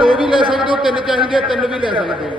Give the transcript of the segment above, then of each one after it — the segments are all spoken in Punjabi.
ਦੋ ਵੀ ਲੈ ਸਕਦੇ ਹੋ ਤਿੰਨ ਚਾਹੀਦੇ ਆ, ਤਿੰਨ ਵੀ ਲੈ ਸਕਦੇ ਹੋ।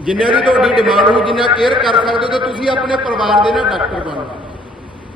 ਜਿੰਨਿਆਂ ਦੀ ਤੁਹਾਡੀ ਡਿਮਾਂਡ ਹੋ ਜਿੰਨਾ ਕੇਅਰ ਕਰ ਸਕਦੇ ਹੋ ਤੇ ਤੁਸੀਂ ਆਪਣੇ ਪਰਿਵਾਰ ਦੇ ਨਾਲ ਡਾਕਟਰ ਬਣੋ।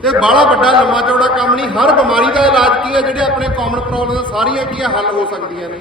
ਤੇ ਬਾਹਲਾ ਵੱਡਾ ਲੰਮਾ ਚੌੜਾ ਕੰਮ ਨਹੀਂ ਹਰ ਬਿਮਾਰੀ ਦਾ ਇਲਾਜ ਕੀ ਹੈ ਜਿਹੜੇ ਆਪਣੇ ਕਾਮਨ ਪ੍ਰੋਬਲਮ ਸਾਰੀਆਂ ਕੀ ਹੈ ਹੱਲ ਹੋ ਸਕਦੀਆਂ ਨੇ।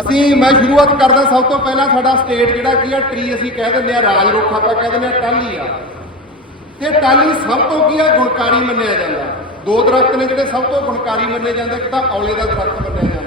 ਅਸੀਂ ਮੈਂ ਸ਼ੁਰੂਆਤ ਕਰਦਾ ਸਭ ਤੋਂ ਪਹਿਲਾਂ ਸਾਡਾ ਸਟੇਟ ਜਿਹੜਾ ਕੀ ਆ ਟਰੀ ਅਸੀਂ ਕਹਿ ਦਿੰਦੇ ਆ ਰਾਜ ਰੁੱਖ ਆਪਾਂ ਕਹਿ ਦਿੰਦੇ ਆ ਟਾਹਲੀ ਆ। ਤੇ ਟਾਹਲੀ ਸਭ ਤੋਂ ਕੀ ਆ ਗੁਣਕਾਰੀ ਮੰਨਿਆ ਜਾਂਦਾ। ਦੋ ਦਰਖਤ ਨੇ ਜਿਹੜੇ ਸਭ ਤੋਂ ਗੁਣਕਾਰੀ ਮੰਨੇ ਜਾਂਦੇ ਇੱਕ ਤਾਂ ਔਲੇ ਦਾ ਦਰਖਤ ਮੰਨਿਆ ਜਾਂਦਾ।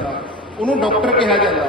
ਉਹਨੂੰ ਡਾਕਟਰ ਕਿਹਾ ਜਾਂਦਾ।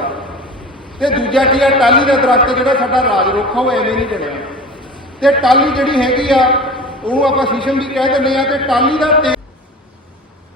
ਤੇ ਦੂਜਾ ਕੀ ਆ ਟਾਹਲੀ ਦਾ ਦਰਖਤ ਜਿਹੜਾ ਸਾਡਾ ਰਾਜ ਰੁੱਖ ਆ ਉਹ ਐਵੇਂ ਨਹੀਂ ਬਣਿਆ। ਤੇ ਟਾਹਲੀ ਜਿਹੜੀ ਹੈਗੀ ਆ ਉਹਨੂੰ ਆਪਾਂ ਸ਼ੀਸ਼ਮ ਵੀ ਕਹਿ ਦਿੰਦੇ ਆ ਤੇ ਟਾਹਲੀ ਦਾ ਤੇ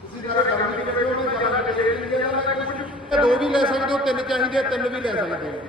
ਤੁਸੀਂ ਜਰਾ ਗੱਲ ਨਹੀਂ ਕਰਿਓ ਮੈਂ ਜਰਾ ਦੋ ਵੀ ਲੈ ਸਕਦੇ ਹੋ ਤਿੰਨ ਚਾਹੀਦੇ ਆ, ਤਿੰਨ ਵੀ ਲੈ ਸਕਦੇ ਹੋ।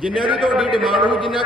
ਜਿੰਨਿਆਂ ਦੀ ਤੁਹਾਡੀ ਡਿਮਾਂਡ ਹੋ ਜਿੰਨਾ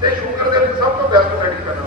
ਤੇ ਸ਼ੂਗਰ ਦੇ ਵਿੱਚ ਸਭ ਤੋਂ ਬੈਸਟ ਮੈਡੀਸਨ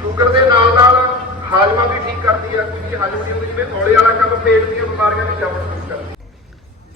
ਸ਼ੂਗਰ ਦੇ ਨਾਲ ਨਾਲ ਹਾਜਮਾ ਵੀ ਠੀਕ ਕਰਦੀ ਆ ਕੋਈ ਹਾਜਮਾ ਨਹੀਂ ਹੁੰਦੀ ਜਿਵੇਂ ਔਲੇ ਵਾਲਾ ਕੰਮ ਪੇਟ ਦੀ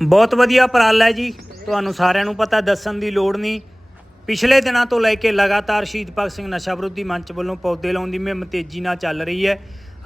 ਬਹੁਤ ਵਧੀਆ ਉਪਰਾਲਾ ਹੈ ਜੀ। ਤੁਹਾਨੂੰ ਸਾਰਿਆਂ ਨੂੰ ਪਤਾ, ਦੱਸਣ ਦੀ ਲੋੜ ਨਹੀਂ। ਪਿਛਲੇ ਦਿਨਾਂ ਤੋਂ ਲੈ ਕੇ ਲਗਾਤਾਰ ਸ਼ਹੀਦ ਭਗਤ ਸਿੰਘ ਨਸ਼ਾ ਵਿਰੋਧੀ ਮੰਚ ਵੱਲੋਂ ਪੌਦੇ ਲਾਉਣ ਦੀ ਮੁਹਿੰਮ ਤੇਜ਼ੀ ਨਾਲ ਚੱਲ ਰਹੀ ਹੈ।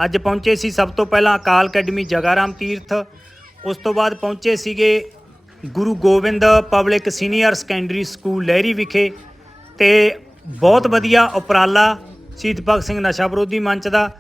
ਅੱਜ ਪਹੁੰਚੇ ਸੀ ਸਭ ਤੋਂ ਪਹਿਲਾਂ ਅਕਾਲ ਅਕੈਡਮੀ ਜਗਾਰਾਮ ਤੀਰਥ। ਉਸ ਤੋਂ ਬਾਅਦ ਪਹੁੰਚੇ ਸੀਗੇ Guru Gobind public senior secondary school Lehri ਵਿਖੇ ਤੇ ਬਹੁਤ ਵਧੀਆ ਉਪਰਾਲਾ ਸ਼ਹੀਦ ਭਗਤ ਸਿੰਘ ਨਸ਼ਾ ਵਿਰੋਧੀ ਮੰਚ ਦਾ।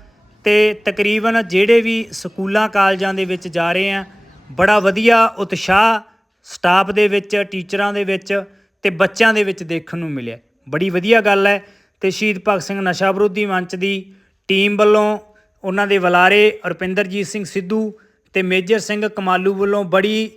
ਤੇ ਤਕਰੀਬਨ ਜਿਹੜੇ ਵੀ ਸਕੂਲਾਂ ਕਾਲਜਾਂ ਦੇ ਵਿੱਚ ਜਾ ਰਹੇ ਆ ਬੜਾ ਵਧੀਆ ਉਤਸ਼ਾਹ ਸਟਾਫ ਦੇ ਵਿੱਚ, ਟੀਚਰਾਂ ਦੇ ਵਿੱਚ ਤੇ ਬੱਚਿਆਂ ਦੇ ਵਿੱਚ ਦੇਖਣ ਨੂੰ ਮਿਲਿਆ। ਬੜੀ ਵਧੀਆ ਗੱਲ ਹੈ ਤੇ ਸ਼ਹੀਦ ਭਗਤ ਸਿੰਘ ਨਸ਼ਾ ਵਿਰੋਧੀ ਮੰਚ ਦੀ ਟੀਮ ਵੱਲੋਂ ਉਹਨਾਂ ਦੇ ਵਲਾਰੇ ਰੁਪਿੰਦਰਜੀਤ ਸਿੰਘ ਸਿੱਧੂ ਤੇ ਮੇਜਰ ਸਿੰਘ ਕਮਾਲੂ ਵੱਲੋਂ ਬੜੀ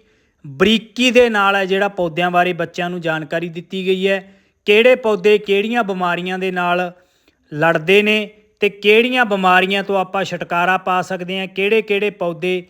ਬਰੀਕੀ ਦੇ ਨਾਲ ਹੈ ਜਿਹੜਾ ਪੌਦਿਆਂ ਬਾਰੇ ਬੱਚਿਆਂ ਨੂੰ ਜਾਣਕਾਰੀ ਦਿੱਤੀ ਗਈ ਹੈ। ਕਿਹੜੇ ਪੌਦੇ ਕਿਹੜੀਆਂ ਬਿਮਾਰੀਆਂ ਦੇ ਨਾਲ ਲੜਦੇ ਨੇ ਤੇ ਕਿਹੜੀਆਂ ਬਿਮਾਰੀਆਂ ਤੋਂ ਆਪਾਂ ਛੁਟਕਾਰਾ ਪਾ ਸਕਦੇ ਹਾਂ ਕਿਹੜੇ ਕਿਹੜੇ ਪੌਦੇ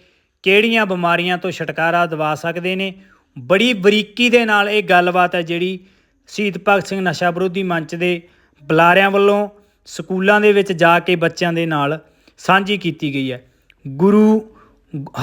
ਕਿਹੜੀਆਂ ਬਿਮਾਰੀਆਂ ਤੋਂ ਛੁਟਕਾਰਾ ਦਿਵਾ ਸਕਦੇ ਨੇ? ਬੜੀ ਬਰੀਕੀ ਦੇ ਨਾਲ ਇਹ ਗੱਲਬਾਤ ਹੈ ਜਿਹੜੀ ਸ਼ਹੀਦ ਭਗਤ ਸਿੰਘ ਨਸ਼ਾ ਵਿਰੋਧੀ ਮੰਚ ਦੇ ਬੁਲਾਰਿਆਂ ਵੱਲੋਂ ਸਕੂਲਾਂ ਦੇ ਵਿੱਚ ਜਾ ਕੇ ਬੱਚਿਆਂ ਦੇ ਨਾਲ ਸਾਂਝੀ ਕੀਤੀ ਗਈ ਹੈ। Guru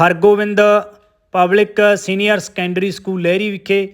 Hargobind public senior secondary school Lehri ਵਿਖੇ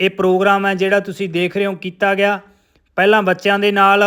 ਇਹ ਪ੍ਰੋਗਰਾਮ ਹੈ ਜਿਹੜਾ ਤੁਸੀਂ ਦੇਖ ਰਹੇ ਹੋ, ਕੀਤਾ ਗਿਆ। ਪਹਿਲਾਂ ਬੱਚਿਆਂ ਦੇ ਨਾਲ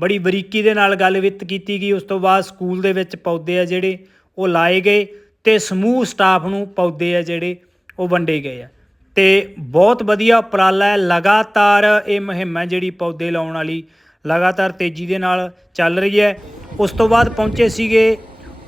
ਬੜੀ ਬਰੀਕੀ ਦੇ ਨਾਲ ਗੱਲਬਾਤ ਕੀਤੀ ਗਈ। ਉਸ ਤੋਂ ਬਾਅਦ ਸਕੂਲ ਦੇ ਵਿੱਚ ਪੌਦੇ ਆ ਜਿਹੜੇ ਉਹ ਲਾਏ ਗਏ। ਤੇ ਸਮੂਹ ਸਟਾਫ ਨੂੰ ਪੌਦੇ ਆ ਜਿਹੜੇ ਉਹ ਵੰਡੇ ਗਏ ਆ। ਤੇ ਬਹੁਤ ਵਧੀਆ ਉਪਰਾਲਾ ਹੈ। ਲਗਾਤਾਰ ਇਹ ਮੁਹਿੰਮ ਹੈ ਜਿਹੜੀ ਪੌਦੇ ਲਾਉਣ ਵਾਲੀ ਲਗਾਤਾਰ ਤੇਜ਼ੀ ਦੇ ਨਾਲ ਚੱਲ ਰਹੀ ਹੈ। ਉਸ ਤੋਂ ਬਾਅਦ ਪਹੁੰਚੇ ਸੀਗੇ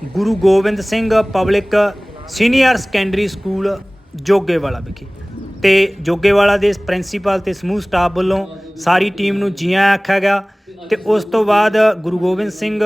Guru Gobind Singh public senior secondary school Jogewala ਵਿਖੇ। ਤੇ ਜੋਗੇਵਾਲਾ ਦੇ ਪ੍ਰਿੰਸੀਪਲ ਤੇ ਸਮੂਹ ਸਟਾਫ ਵੱਲੋਂ ਸਾਰੀ ਟੀਮ ਨੂੰ ਜੀ ਆਇਆਂ ਆਖਿਆ ਗਿਆ। ਤੇ ਉਸ ਤੋਂ ਬਾਅਦ Guru Gobind Singh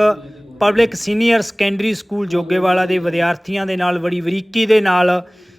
public senior secondary school Jogewala ਦੇ ਵਿਦਿਆਰਥੀਆਂ ਦੇ ਨਾਲ ਬੜੀ ਬਰੀਕੀ ਦੇ ਨਾਲ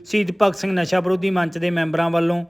ਸ਼ਹੀਦ ਭਗਤ ਸਿੰਘ ਨਸ਼ਾ ਵਿਰੋਧੀ ਮੰਚ ਦੇ ਮੈਂਬਰਾਂ ਵੱਲੋਂ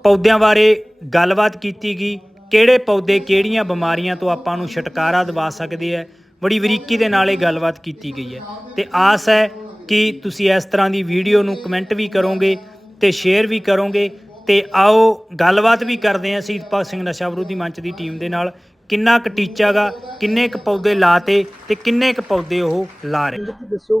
ਪੌਦਿਆਂ ਬਾਰੇ ਗੱਲਬਾਤ ਕੀਤੀ ਗਈ। ਕਿਹੜੇ ਪੌਦੇ ਕਿਹੜੀਆਂ ਬਿਮਾਰੀਆਂ ਤੋਂ ਆਪਾਂ ਨੂੰ ਛੁਟਕਾਰਾ ਦਿਵਾ ਸਕਦੇ ਹੈ? ਬੜੀ ਬਰੀਕੀ ਦੇ ਨਾਲ ਇਹ ਗੱਲਬਾਤ ਕੀਤੀ ਗਈ ਹੈ। ਤੇ ਆਸ ਹੈ ਕਿ ਤੁਸੀਂ ਇਸ ਤਰ੍ਹਾਂ ਦੀ ਵੀਡੀਓ ਨੂੰ ਕਮੈਂਟ ਵੀ ਕਰੋਗੇ ਤੇ ਸ਼ੇਅਰ ਵੀ ਕਰੋਗੇ। ਤੇ ਆਓ ਗੱਲਬਾਤ ਵੀ ਕਰਦੇ ਹਾਂ ਸ਼ਹੀਦ ਭਗਤ ਸਿੰਘ ਨਸ਼ਾ ਵਿਰੋਧੀ ਮੰਚ ਦੀ ਟੀਮ ਦੇ ਨਾਲ। ਕਿੰਨਾ ਕੁ ਟੀਚਾ ਗਾ ਕਿੰਨੇ ਕੁ ਪੌਦੇ ਲਾਤੇ ਤੇ ਕਿੰਨੇ ਕੁ ਪੌਦੇ ਉਹ ਲਾ ਰਹੇ? ਤੁਸੀਂ ਦੱਸੋ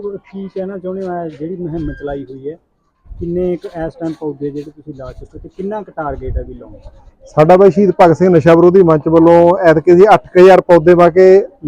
ਕੀ ਕਹਿਣਾ ਚਾਹੁੰਦੇ ਹੋ? ਜਿਹੜੀ ਮੁਹਿੰਮ ਚਲਾਈ ਹੋਈ ਹੈ ਕਿੰਨੇ ਕੁ ਇਸ ਟਾਈਮ ਪੌਦੇ ਜਿਹੜੇ ਤੁਸੀਂ ਲਾ ਚੁੱਕੇ ਤੇ ਕਿੰਨਾ ਕੁ ਟਾਰਗੇਟ ਹੈ ਵੀ ਲਾਉਣ ਦਾ? ਸਾਡਾ ਬਾਈ ਸ਼ਹੀਦ ਭਗਤ ਸਿੰਘ ਨਸ਼ਾ ਵਿਰੋਧੀ ਮੰਚ ਵੱਲੋਂ ਐਤਕੀ ਅਸੀਂ 8000 ਪੌਦੇ ਵਾ ਕੇ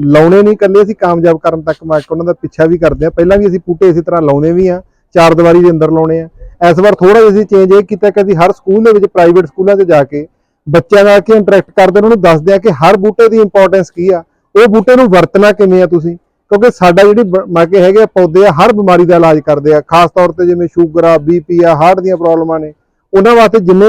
ਲਾਉਣੇ ਨਹੀਂ ਕੱਲੇ ਅਸੀਂ ਕਾਮਯਾਬ ਕਰਨ ਤੱਕ ਮੈਂ ਉਹਨਾਂ ਦਾ ਪਿੱਛਾ ਵੀ ਕਰਦੇ ਆ ਪਹਿਲਾਂ ਵੀ ਅਸੀਂ ਬੂਟੇ ਇਸੇ ਤਰ੍ਹਾਂ ਲਾਉਣੇ ਵੀ ਆ ਚਾਰ ਦੀਵਾਰੀ ਦੇ ਅੰਦਰ ਲਾਉਣੇ ਆ। ਇਸ ਵਾਰ ਥੋੜਾ ਜਿਹਾ ਅਸੀਂ ਚੇਂਜ ਇਹ ਕੀਤਾ ਕਿ ਅਸੀਂ ਹਰ ਸਕੂਲ ਦੇ ਵਿੱਚ ਪ੍ਰਾਈਵੇਟ ਸਕੂਲਾਂ 'ਚ ਜਾ ਕੇ ਬੱਚਿਆਂ ਨਾਲ ਕੇ ਇੰਟਰੈਕਟ ਕਰਦੇ ਉਹਨਾਂ ਨੂੰ ਦੱਸਦੇ ਆ ਕਿ ਹਰ ਬੂਟੇ ਦੀ ਇੰਪੋਰਟੈਂਸ ਕੀ ਆ, ਉਹ ਬੂਟੇ ਨੂੰ ਵਰਤਣਾ ਕਿਵੇਂ ਆ ਤੁਸੀਂ? ਕਿਉਂਕਿ ਸਾਡਾ ਜਿਹੜੀ ਬ- ਮਾਕੇ ਹੈਗੇ ਆ, ਪੌਦੇ ਆ, ਹਰ ਬਿਮਾਰੀ ਦਾ ਇਲਾਜ ਕਰਦੇ ਆ, ਖਾਸ ਤੌਰ ਤੇ ਜਿਵੇਂ ਸ਼ੂਗਰ ਆ ਬੀਪੀ ਆ, ਹਾਰਟ ਦੀਆਂ ਪ੍ਰੋਬਲਮਾਂ ਨੇ, ਉਹਨਾਂ ਵਾਸਤੇ ਜਿੰਨੇ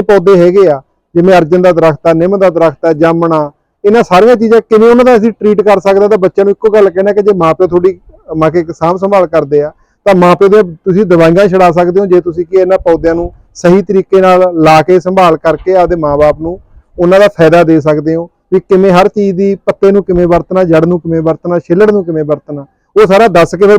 ਪੌਦੇ ਹੈਗੇ ਆ, ਜਿਵੇਂ ਅਰਜਨ ਦਾ ਦਰਖਤ ਆ, ਨਿੰਮ ਦਾ ਦਰਖਤ ਆ, ਜਾਮਣਾ, ਇਹਨਾਂ ਸਾਰੀਆਂ ਚੀਜ਼ਾਂ ਕਿਵੇਂ ਉਹਨਾਂ ਦਾ ਅਸੀਂ ਟ੍ਰੀਟ ਕਰ ਸਕਦੇ ਆ, ਤਾਂ ਬੱਚਿਆਂ ਨੂੰ ਇੱਕੋ ਗੱਲ ਕਹਿਣਾ ਕਿ ਜੇ ਮਾਪੇ ਤੁਹਾਡੀ ਮਾਕੇ ਸਾਂਭ ਸੰਭਾਲ ਕਰਦੇ ਆ, ਤਾਂ ਮਾਪੇ ਦੇ ਤੁਸੀਂ ਦਵਾਈਆਂ ਛਡਾ ਸਕਦੇ ਹੋ, ਜੇ ਤੁਸੀਂ ਕਿ ਇਹਨਾਂ ਪੌਦਿਆਂ ਨੂੰ ਸਹੀ ਤਰੀਕੇ ਨਾਲ ਲਾ ਕੇ ਸੰਭਾਲ ਕਰਕੇ ਆਪਦੇ ਮਾਪੇ ਨੂੰ ਉਹਨਾਂ ਦਾ ਫਾਇਦਾ ਦੇ ਸਕਦੇ ਹੋ ਵੀ ਕਿਵੇਂ ਹਰ ਚੀਜ਼ ਦੀ ਪੱਤੇ ਨੂੰ ਕਿਵੇਂ ਵਰਤਣਾ ਜੜ ਨੂੰ ਕਿਵੇਂ ਵਰਤਣਾ, ਛਿੱਲੜ ਨੂੰ ਕਿਵੇਂ ਵਰਤਣਾ, ਉਹ ਸਾਰਾ ਦੱਸ ਕੇ ਫਿਰ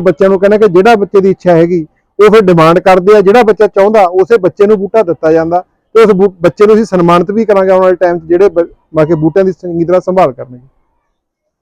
ਬੱਚਿਆਂ ਨੂੰ ਕਹਿੰਦਾ ਕਿ ਜਿਹੜਾ ਬੱਚੇ ਦੀ ਇੱਛਾ ਹੈਗੀ, ਉਹ ਫਿਰ ਡਿਮਾਂਡ ਕਰਦੇ ਆ, ਜਿਹੜਾ ਬੱਚਾ ਚਾਹੁੰਦਾ, ਉਸੇ ਬੱਚੇ ਨੂੰ ਬੂਟਾ ਦਿੱਤਾ ਜਾਂਦਾ ਤੇ ਉਸ ਬੱਚੇ ਨੂੰ ਅਸੀਂ ਸਨਮਾਨਿਤ ਵੀ ਕਰਾਂਗੇ ਆਉਣ ਵਾਲੇ ਟਾਈਮ 'ਚ ਜਿਹੜੇ ਬਾਕੀ ਬੂਟਿਆਂ ਦੀ ਚੰਗੀ ਤਰ੍ਹਾਂ ਸੰਭਾਲ ਕਰਨਗੇ।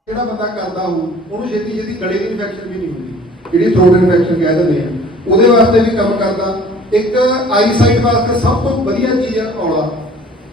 ਜਿਹੜਾ ਬੰਦਾ ਕਰਦਾ ਹੋਊ, ਉਹਨੂੰ ਛੇਤੀ ਛੇਤੀ ਗਲੇ ਦੀ ਇਨਫੈਕਸ਼ਨ ਵੀ ਨਹੀਂ ਹੁੰਦੀ, ਜਿਹੜੀ ਥਰੋਟ ਇਨਫੈਕਸ਼ਨ ਕਹਿ ਦਿੰਦੇ ਆ। ਉਹਦੇ ਵਾਸਤੇ ਵੀ ਕੰਮ ਕਰਦਾ, ਇੱਕ ਆਈ ਵਾਸਤੇ ਸਭ ਤੋਂ ਵਧੀਆ ਚੀਜ਼ ਆ ਔਲਾ।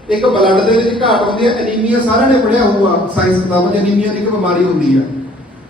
ਇੱਕ ਬਲੱਡ ਦੇ ਵਿੱਚ ਘਾਟ ਹੁੰਦੀ ਹੈ ਐਨੀਮੀਆ ਸਾਰਿਆਂ ਨੇ ਪੜਿਆ ਹੋਊਗਾ ਸਾਇੰਸ ਕਿਤਾਬਾਂ 'ਚ ਐਨੀਮੀਆ ਦੀ ਇੱਕ ਬਿਮਾਰੀ ਹੁੰਦੀ ਆ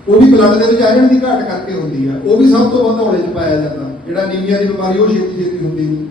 ਉਹ ਵੀ ਬਲੱਡ ਦੇ ਵਿੱਚ ਆਇਰਨ ਦੀ ਘਾਟ ਕਰਕੇ ਹੁੰਦੀ ਆ ਉਹ ਵੀ ਸਭ ਤੋਂ ਵੱਧ ਔਲੇ 'ਚ ਪਾਇਆ ਜਾਂਦਾ। ਜਿਹੜਾ ਐਨੀਮੀਆ ਦੀ ਬਿਮਾਰੀ, ਉਹ ਛੇਤੀ ਛੇਤੀ ਹੁੰਦੀ ਨਹੀਂ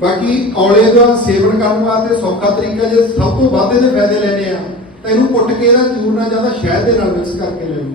ਬਾਕੀ ਔਲੇ ਦਾ ਸੇਵਨ ਕਰਨ ਵਾਸਤੇ ਸੌਖਾ ਤਰੀਕਾ ਜੇ ਸਭ ਤੋਂ ਵੱਧ ਇਹਦੇ ਫਾਇਦੇ ਲੈਣੇ ਆ, ਤਾਂ ਇਹਨੂੰ ਕੁੱਟ ਕੇ ਇਹਦਾ ਚੂਰਨਾ ਜ਼ਿਆਦਾ ਸ਼ਹਿਦ ਦੇ ਨਾਲ ਮਿਕਸ ਕਰਕੇ ਲੈ ਲਓ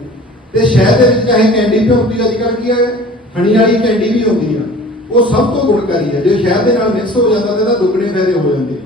ਤੇ ਸ਼ਹਿਦ ਦੇ ਵਿੱਚ ਚਾਹੇ ਕੈਂਡੀ ਵੀ ਹੁੰਦੀ ਅੱਜ ਕੱਲ੍ਹ ਕੀ ਹੈ, ਹਣੀ ਵਾਲੀ ਕੈਂਡੀ ਵੀ ਹੁੰਦੀ ਆ। ਉਹ ਸਭ ਤੋਂ ਗੁਣਕਾਰੀ ਹੈ। ਜੇ ਸ਼ਹਿਦ ਦੇ ਨਾਲ ਮਿਕਸ ਹੋ ਜਾਂਦਾ, ਤਾਂ ਇਹਦਾ ਦੁੱਗਣੇ ਫਾਇਦੇ ਹੋ ਜਾਂਦੇ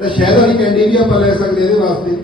ਤਾਂ ਸ਼ਹਿਦ ਵਾਲੀ ਕੈਂਡੀ ਵੀ ਆਪਾਂ ਲੈ ਸਕਦੇ ਇਹਦੇ ਵਾਸਤੇ।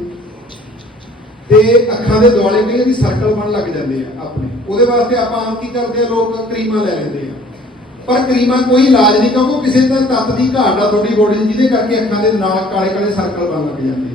ਤੇ ਅੱਖਾਂ ਦੇ ਦੁਆਲੇ ਕਈ ਵੀ ਸਰਕਲ ਬਣ ਲੱਗ ਜਾਂਦੇ ਆ ਆਪਣੇ। ਉਹਦੇ ਵਾਸਤੇ ਆਪਾਂ ਆਮ ਕੀ ਕਰਦੇ ਆ, ਲੋਕ ਕਰੀਮਾਂ ਲੈ ਲੈਂਦੇ ਆ। ਪਰ ਕਰੀਮਾਂ ਕੋਈ ਇਲਾਜ ਨਹੀਂ, ਕਿਉਂਕਿ ਕਿਸੇ ਤਰ੍ਹਾਂ ਤੱਤ ਦੀ ਘਾਟ ਆ ਤੁਹਾਡੀ ਬੋਡੀ ਜਿਹਦੇ ਕਰਕੇ ਅੱਖਾਂ ਦੇ ਨਾਲ ਕਾਲੇ ਕਾਲੇ ਸਰਕਲ ਬਣ ਲੱਗ ਜਾਂਦੇ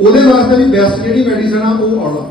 ਉਹਦੇ ਵਾਸਤੇ ਵੀ ਬੈਸਟ ਜਿਹੜੀ ਮੈਡੀਸਨ ਆ, ਉਹ ਔਲਾ।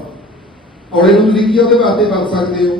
ਔਲੇ ਨੂੰ ਤੁਸੀਂ ਕੀ ਉਹਦੇ ਵਾਸਤੇ ਵਰਤ ਸਕਦੇ ਹੋ।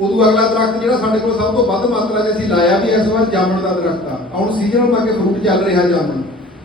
ਉਦੋਂ ਅਗਲਾ ਦਰਖਤ ਜਿਹੜਾ ਸਾਡੇ ਕੋਲ ਸਭ ਤੋਂ ਵੱਧ ਮਾਤਰਾ 'ਚ ਅਸੀਂ ਲਾਇਆ ਵੀ ਇਸ ਵਾਰ ਜਾਮਣ ਦਾ ਦਰਖਤ ਆ। ਹੁਣ ਸੀਜ਼ਨਲ ਬਾਕੀ ਫਰੂਟ ਚੱਲ ਰਿਹਾ ਜਾਮਣ।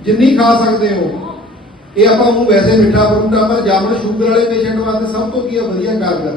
ਜਿੰਨੀ ਖਾ ਸਕਦੇ ਹੋ। ਇਹ ਆਪਾਂ ਨੂੰ ਵੈਸੇ ਮਿੱਠਾ ਫਰੂਟ ਪਰ ਜਾਮਣ, ਸ਼ੂਗਰ ਵਾਲੇ ਪੇਸ਼ੈਂਟ ਵਾਸਤੇ ਸਭ ਤੋਂ ਕੀ ਆ, ਵਧੀਆ ਕਾਰਗਰ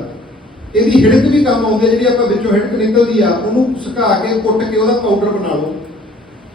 ਇਹਦੀ ਹਿੜਕ ਵੀ ਕੰਮ ਆਉਂਦੀ ਜਿਹੜੀ ਆਪਾਂ ਵਿੱਚੋਂ ਹਿੜਕ ਨਿਕਲਦੀ ਆ, ਉਹਨੂੰ ਸੁਕਾ ਕੇ, ਕੁੱਟ ਕੇ ਉਹਦਾ ਪਾਊਡਰ ਬਣਾ ਲਓ।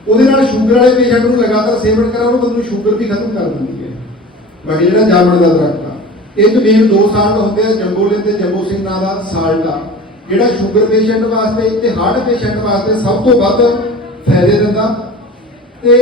ਉਹਦੇ ਨਾਲ ਸ਼ੂਗਰ ਵਾਲੇ ਪੇਸ਼ੈਂਟ ਨੂੰ ਲਗਾਤਾਰ ਸੇਵਨ ਕਰਾ ਉਹਨੂੰ ਬੰਦੇ ਨੂੰ ਸ਼ੂਗਰ ਵੀ ਖਤਮ ਕਰ ਦਿੰਦੀ ਹੈ। ਬਾਕੀ ਜਿਹੜਾ ਜਾਮਣ ਦਾ ਦਰਖਤ ਆ, ਇਹ ਚ ਮੇਨ ਦੋ ਸਾਲਟ ਹੁੰਦੇ ਆ ਜੰਬੋਲਿਨ ਤੇ ਜੰਬੋ ਸਿੰਘ ਨਾਂ ਦਾ ਸਾਲਟ ਆ ਜਿਹੜਾ ਸ਼ੂਗਰ ਪੇਸ਼ੈਂਟ ਵਾਸਤੇ ਤੇ ਹਾਰਟ ਪੇਸ਼ੈਂਟ ਵਾਸਤੇ ਸਭ ਤੋਂ ਵੱਧ ਫਾਇਦੇ ਦਿੰਦਾ ਤੇ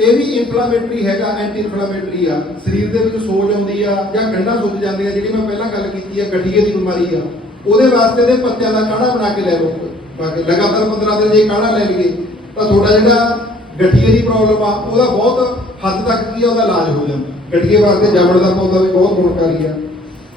ਇਹ ਵੀ ਇਨਫਲਾਮੇਟਰੀ ਹੈਗਾ ਐਂਟੀ ਇਨਫਲਾਮੇਟਰੀ ਆ। ਸਰੀਰ ਦੇ ਵਿੱਚ ਸੋਜ ਆਉਂਦੀ ਆ ਜਾਂ ਗੰਢਾਂ ਸੁੱਜ ਜਾਂਦੀਆਂ, ਜਿਹੜੀ ਮੈਂ ਪਹਿਲਾਂ ਗੱਲ ਕੀਤੀ ਆ, ਗਠੀਏ ਦੀ ਬਿਮਾਰੀ ਆ। ਉਹਦੇ ਵਾਸਤੇ ਦੇ ਪੱਤਿਆਂ ਦਾ ਕਾੜਾ ਬਣਾ ਕੇ ਲੈ ਲਓ। ਬਾਕੀ ਲਗਾਤਾਰ 15 ਦਿਨ ਜੇ ਕਾੜਾ ਲੈ ਲਈਏ, ਤਾਂ ਤੁਹਾਡਾ ਜਿਹੜਾ ਗਠੀਏ ਦੀ ਪ੍ਰੋਬਲਮ ਆ, ਉਹਦਾ ਬਹੁਤ ਹੱਦ ਤੱਕ ਕੀ ਆ, ਉਹਦਾ ਇਲਾਜ ਹੋ ਜਾਂਦਾ। ਗਠੀਏ ਵਾਸਤੇ ਜਾਮਣ ਦਾ ਪੌਦਾ ਵੀ ਬਹੁਤ ਗੁਣਕਾਰੀ ਆ।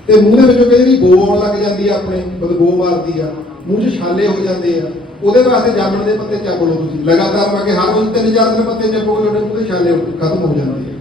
ਤੇ ਮੂੰਹ ਦੇ ਵਿੱਚੋਂ ਕਹਿੰਦੇ ਬੋ ਆਉਣ ਲੱਗ ਜਾਂਦੀ ਆ ਆਪਣੇ ਬਦਬੂ ਮਾਰਦੀ ਆ। ਮੂੰਹ 'ਚ ਛਾਲੇ ਹੋ ਜਾਂਦੇ ਆ। ਉਹਦੇ ਵਾਸਤੇ ਜਾਮਣ ਦੇ ਪੱਤੇ ਚੱਕ ਲਓ ਤੁਸੀਂ। ਲਗਾਤਾਰ ਪਾ ਕੇ ਹਰ ਰੋਜ਼ ਤਿੰਨ ਚਾਰ ਦਿਨ ਪੱਤੇ ਚੱਬੋਗੇ ਤੁਹਾਡੇ ਮੂੰਹ ਦੇ ਛਾਲੇ ਖਤਮ ਹੋ ਜਾਂਦੇ ਆ।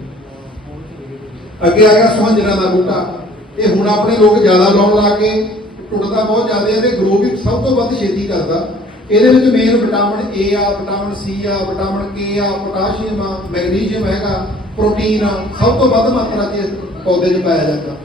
ਅੱਗੇ ਆ ਗਿਆ ਸੁਹੰਜਣਾ ਦਾ ਬੂਟਾ। ਇਹ ਹੁਣ ਆਪਣੇ ਲੋਕ ਜ਼ਿਆਦਾ ਲਾਉਣ ਲੱਗ ਗਏ। ਟੁੱਟਦਾ ਬਹੁਤ ਜ਼ਿਆਦਾ ਹੈ ਤੇ ਗਰੋ ਵੀ ਸਭ ਤੋਂ ਵੱਧ ਛੇਤੀ ਕਰਦਾ। ਇਹਦੇ ਵਿੱਚ ਮੇਨ ਵਿਟਾਮਿਨ ਏ ਆ ਵਿਟਾਮਿਨ ਸੀ ਆ ਵਿਟਾਮਿਨ ਕੇ ਆ ਪੋਟਾਸ਼ੀਅਮ ਆ ਮੈਗਨੀਸ਼ੀਅਮ ਹੈਗਾ ਪ੍ਰੋਟੀਨ ਆ। ਸਭ ਤੋਂ ਵੱਧ ਮਾਤਰਾ 'ਚ ਪੌਦੇ 'ਚ ਪਾਇਆ ਜਾਂਦਾ।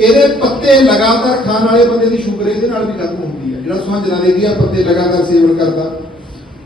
ਇਹਦੇ ਪੱਤੇ ਲਗਾਤਾਰ ਖਾਣ ਵਾਲੇ ਬੰਦੇ ਦੀ ਸ਼ੂਗਰ ਇਹਦੇ ਨਾਲ ਵੀ ਖਤਮ ਹੁੰਦੀ ਹੈ। ਜਿਹੜਾ ਸੁਹੰਜਣਾ ਦੇ ਵੀ ਪੱਤੇ ਲਗਾਤਾਰ ਸੇਵਨ ਕਰਦਾ।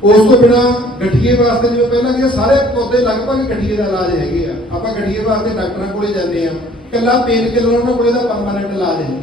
ਉਸ ਤੋਂ ਬਿਨਾ ਗਠੀਏ ਵਾਸਤੇ ਜਿਵੇਂ ਪਹਿਲਾਂ ਕਿ ਸਾਰੇ ਪੌਦੇ ਲਗਭਗ ਗਠੀਏ ਦਾ ਇਲਾਜ ਹੈਗੇ ਆ। ਆਪਾਂ ਗਠੀਏ ਵਾਸਤੇ ਡਾਕਟਰਾਂ ਕੋਲੇ ਜਾਂਦੇ ਆ। ਕੱਲਾ ਪੇਨ ਕਿਲਰ ਉਹਨਾਂ ਕੋਲੇ ਦਾ ਪਰਮਾਨੈਂਟ ਇਲਾਜ ਹੈ।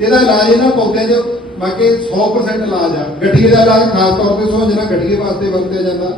ਇਹਦਾ ਇਲਾਜ ਇਹਨਾਂ ਪੌਦਿਆਂ 'ਚ ਬਾਕੀ 100% ਇਲਾਜ ਆ। ਗਠੀਏ ਦਾ ਇਲਾਜ ਖਾਸ ਤੌਰ ਤੇ ਸੁਹੰਜਣਾ ਗਠੀਏ ਵਾਸਤੇ ਵਰਤਿਆ ਜਾਂਦਾ।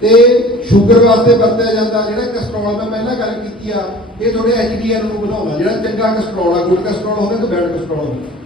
ਤੇ ਸ਼ੂਗਰ ਵਾਸਤੇ ਵਰਤਿਆ ਜਾਂਦਾ, ਜਿਹੜਾ ਕੋਲੇਸਟ੍ਰੋਲ ਮੈਂ ਪਹਿਲਾਂ ਗੱਲ ਕੀਤੀ ਆ, ਇਹ ਥੋੜੇ ਐਚਡੀਐਲ ਨੂੰ ਵਧਾਉਂਦਾ ਜਿਹੜਾ ਚੰਗਾ ਕੋਲੇਸਟ੍ਰੋਲ ਆ ਗੁੱਡ ਕੋਲੇਸਟ੍ਰੋਲ ਹੁੰਦਾ ਕਿ ਬੈਡ ਕੋਲੇਸਟ੍ਰੋਲ ਹੁੰਦਾ